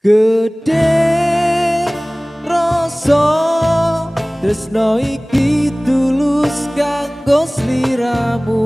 Gede rasa tresno iki tulus kanggo sliramu.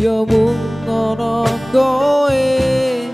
Yo mung ngono koe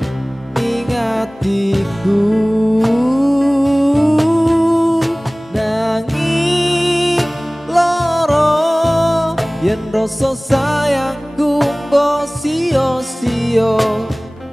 ingatiku nanging loro yen rasa sayangku mbok sio-sio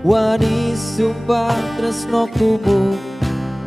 wani sumpah tresno kumu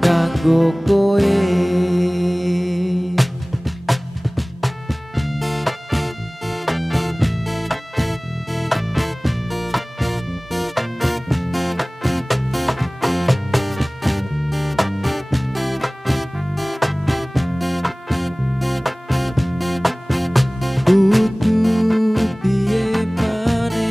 kanggo koe.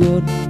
Kudu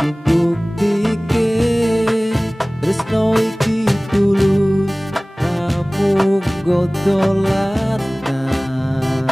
datang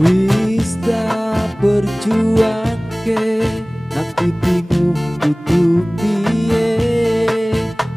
Wis tak berjuang ke Nak bingung tutup piye?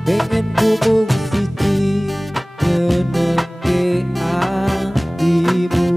Pengen kumung siji Ngeneke hatimu.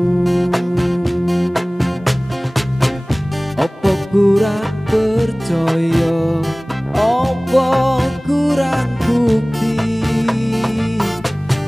Opo kurang percaya?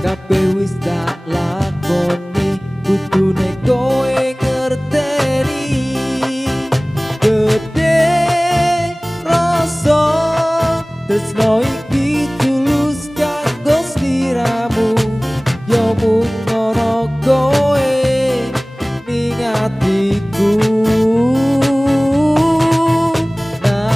Kabeh wis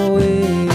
away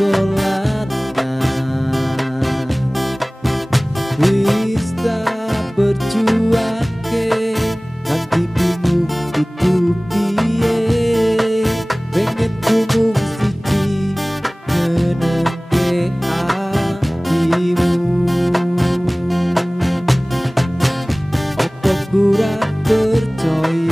still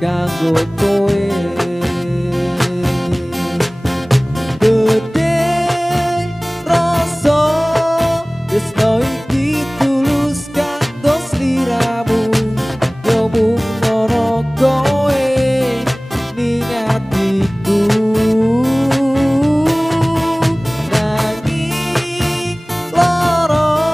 gagawin ko eh